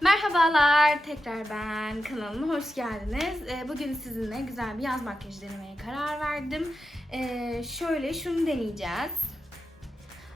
Merhabalar, tekrar ben kanalıma hoş geldiniz. Ee, Bugün sizinle güzel bir yaz makyajı denemeye karar verdim. Ee, şöyle şunu deneyeceğiz.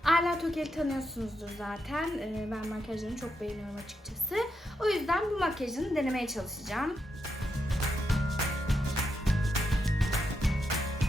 Ayla Tokel'i tanıyorsunuzdur zaten. Ee, Ben makyajlarını çok beğeniyorum açıkçası. O yüzden bu makyajını denemeye çalışacağım.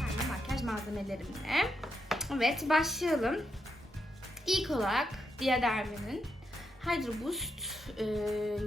Yani makyaj malzemelerimle. Evet, başlayalım. İlk olarak Diaderma'nın Hydro Boost e,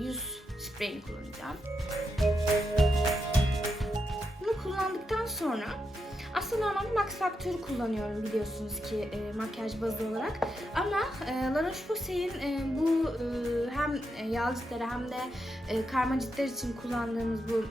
yüz spreyini kullanacağım. Bunu kullandıktan sonra aslında normalde Max Factor'ı kullanıyorum biliyorsunuz ki e, makyaj bazı olarak. Ama e, La Roche-Posay'in e, bu e, hem e, yağlı ciltlere hem de e, karma ciltler için kullandığımız bu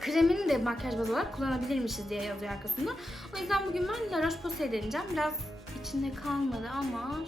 kremini de makyaj bazı olarak kullanabilirmişiz diye yazıyor arkasında. O yüzden bugün ben La Roche-Posay deneyeceğim. Biraz içinde kalmadı ama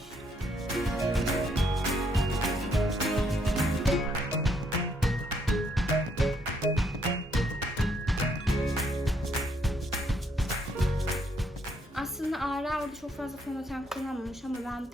Ara orada çok fazla fondöten kullanmamış ama ben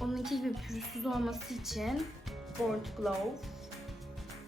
onunki gibi pürüzsüz olması için Born to Glow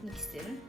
NYX'in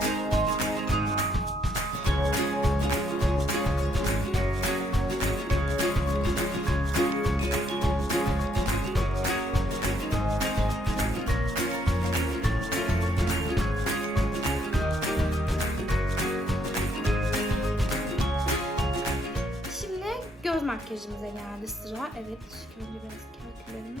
makyajımıza geldi sıra. Evet, önce biraz kalküllerimi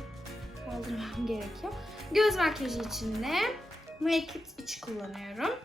kaldırmam gerekiyor. Göz makyajı için de It Itch kullanıyorum.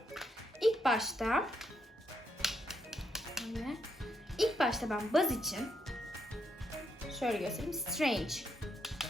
İlk başta şöyle, ilk başta ben baz için şöyle göstereyim. Strange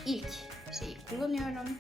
ilk şeyi kullanıyorum.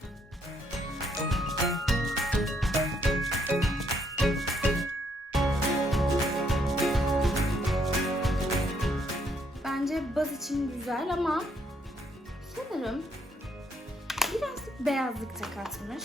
İçin güzel ama sanırım birazcık beyazlık da katmış.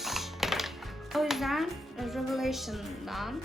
O yüzden Revelation'dan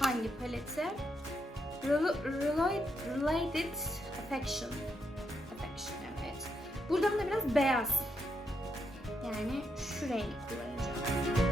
hangi paleti? Rel- Rel- Related Affection. Affection evet. Buradan da biraz beyaz. Yani şu rengi kullanacağım.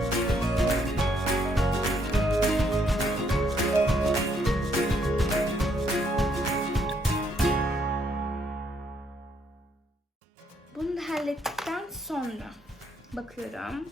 Bakıyorum.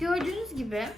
Gördüğünüz gibi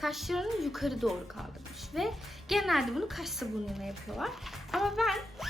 kaşlarını yukarı doğru kaldırmış ve genelde bunu kaş sabunuyla yapıyorlar. Ama ben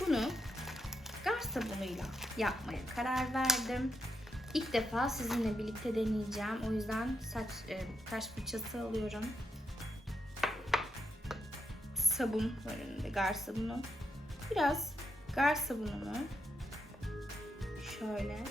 bunu gar sabunuyla yapmaya karar verdim. İlk defa sizinle birlikte deneyeceğim. O yüzden saç e, kaş fırçası alıyorum. Sabun var önünde gar sabunu. Biraz gar sabununu şöyle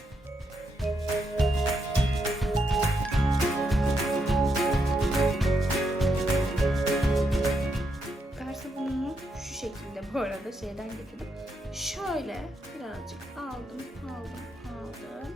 Gar sabununu şu şekilde bu arada şeyden getirdim. Şöyle birazcık aldım, aldım, aldım.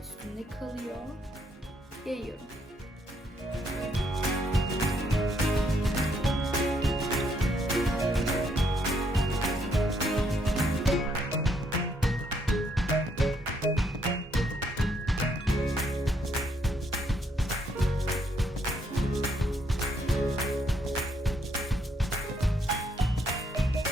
Üstünde kalıyor. Yayıyorum.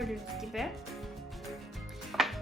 Gördüğünüz gibi.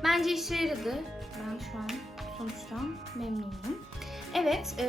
Bence işe yaradı. Ben şu an sonuçtan memnunum. Evet, e,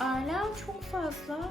Arla çok fazla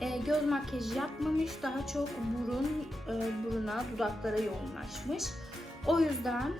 e, göz makyajı yapmamış. Daha çok burun, e, buruna, dudaklara yoğunlaşmış. O yüzden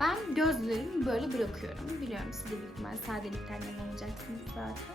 ben gözlerimi böyle bırakıyorum. Biliyorum siz de büyük ihtimal sadelikten yanılacaksınız zaten.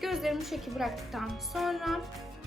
Gözlerimi şu şekilde bıraktıktan sonra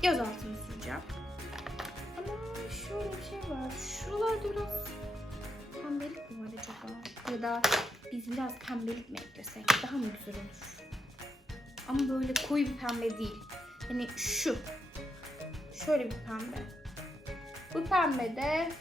göz altını süreceğim. Şöyle bir şey var. Şuralarda biraz pembelik mi var acaba? Ya da biz biraz pembelik mi eklesek daha mı güzel olur? Ama böyle koyu bir pembe değil. Hani şu. Şöyle bir pembe. Bu pembe de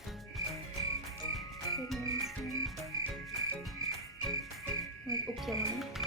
Evet okuyamadım.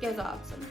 Göz altın.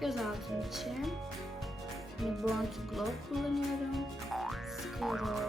Göz altın için Glow kullanıyorum. Sıkıyorum.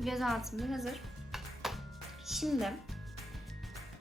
Göz altım da hazır. Şimdi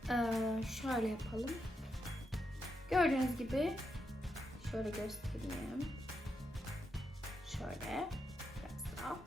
eee, şöyle yapalım. Gördüğünüz gibi şöyle göstereyim. Şöyle biraz daha.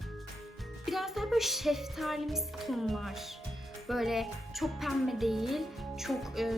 Biraz daha böyle şeftalimsi ton var. Böyle çok pembe değil, çok eee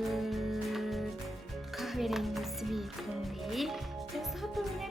kahverengisi bir ton değil. Biraz daha böyle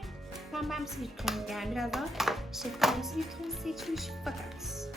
pembemsi bir ton yani biraz daha şeftalimsi bir ton seçmiş fakat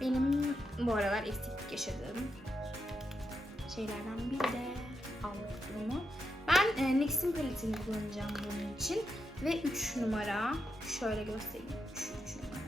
benim bu aralar eksiklik yaşadığım şeylerden biri de allık durumu. Ben e, NYX'in paletini kullanacağım bunun için. Ve 3 numara. Şöyle göstereyim. 3, 3 numara.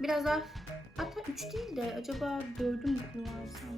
Biraz daha hatta 3 değil de acaba 4'ü mü kullansam.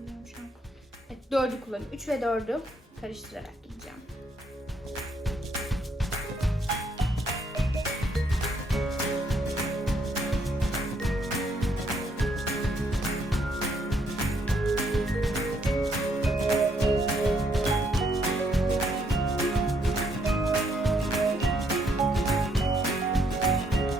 Evet 4'ü kullanayım. 3 ve 4'ü karıştırarak gideceğim.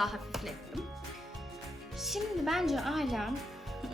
Daha hafiflettim. Şimdi bence ailem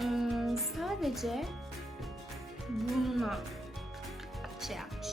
ım, sadece burnuna şey yapmış.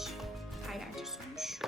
Highlighter sürmüş.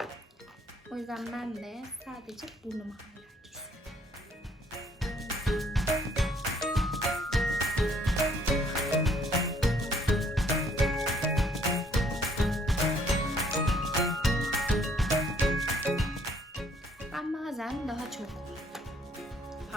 O yüzden ben de sadece burnuma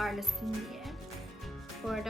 parlasın diye. Bu arada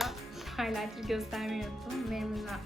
highlighter göstermeyi unuttum. Benim Lumizer.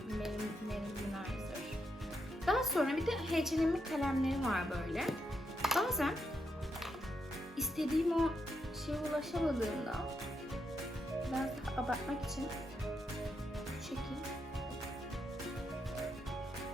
Daha sonra bir de H&M'in kalemleri var böyle. Bazen istediğim o şeye ulaşamadığımda biraz abartmak için şu şekil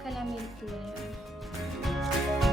kalemleri kullanıyorum.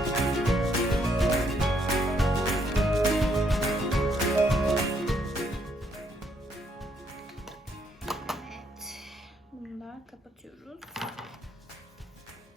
Kapatıyoruz.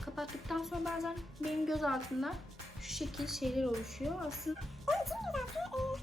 Kapattıktan sonra bazen benim göz altında şu şekil şeyler oluşuyor. Aslında Onun için lazım?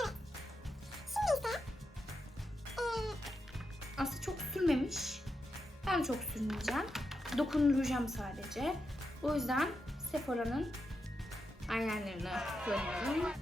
Evet. Şimdi ise e, aslında çok sürmemiş. Ben çok sürmeyeceğim. Dokunduracağım sadece. O yüzden Sephora'nın eyelinerını kullanıyorum.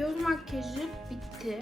Göz makyajı bitti.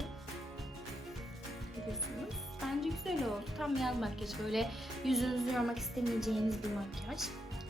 Biliyorsunuz. Bence güzel oldu. Tam yaz makyajı. Böyle yüzünüzü yormak istemeyeceğiniz bir makyaj.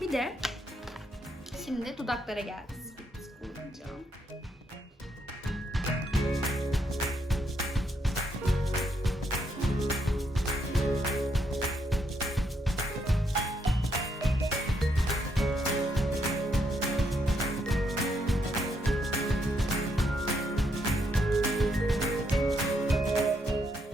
Bir de şimdi dudaklara geldi.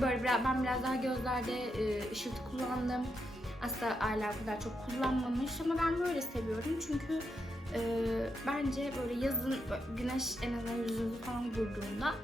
Mesela ben biraz daha gözlerde e, ışıltı kullandım. Aslında Ayla o kadar çok kullanmamış ama ben böyle seviyorum. Çünkü e, bence böyle yazın böyle güneş en azından yüzünüzü falan vurduğunda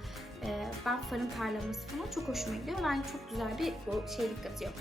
e, ben farın parlaması falan çok hoşuma gidiyor. Bence çok güzel bir o şeylik katıyor.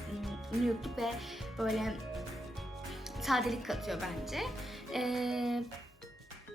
Nude'luk ve böyle sadelik katıyor bence. E,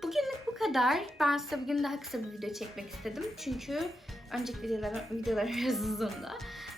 bugünlük bu kadar. Ben size bugün daha kısa bir video çekmek istedim. Çünkü önceki videolar, videolar biraz uzundu.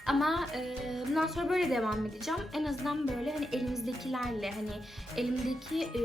Ama e, bundan sonra böyle devam edeceğim. En azından böyle hani elimizdekilerle hani elimdeki e,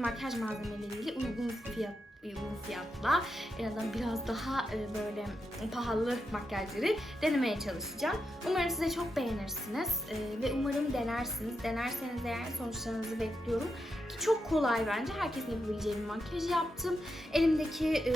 makyaj malzemeleriyle uygun fiyat uygun fiyatla en azından biraz daha e, böyle pahalı makyajları denemeye çalışacağım. Umarım size çok beğenirsiniz e, ve umarım denersiniz. Denerseniz eğer sonuçlarınızı bekliyorum. Ki çok kolay bence. Herkesin yapabileceği bir makyaj yaptım. Elimdeki e,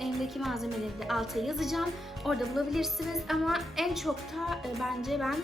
elimdeki malzemeleri de alta yazacağım. Orada bulabilirsiniz ama en çok da bence ben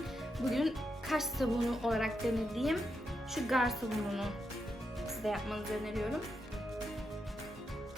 bugün kaş sabunu olarak denediğim şu gar sabununu size yapmanızı öneriyorum.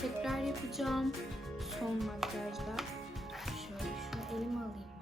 Tekrar yapacağım. Son makyajda. Şöyle şunu elime alayım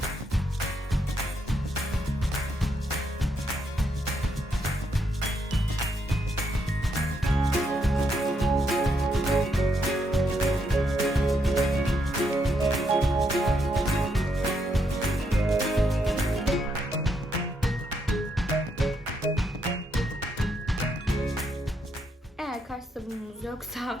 yoksa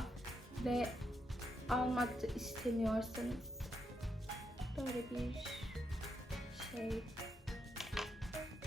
ve almak da istemiyorsanız böyle bir şey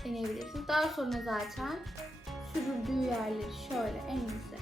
deneyebilirsiniz. Daha sonra zaten sürüldüğü yerleri şöyle elinizle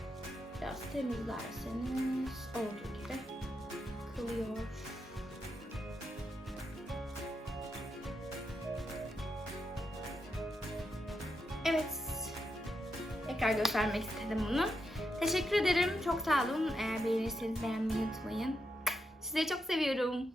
biraz temizlerseniz olduğu gibi kalıyor. Evet. Tekrar göstermek istedim bunu. Teşekkür ederim. Çok sağ olun. Eğer beğenirseniz beğenmeyi unutmayın. Sizi çok seviyorum.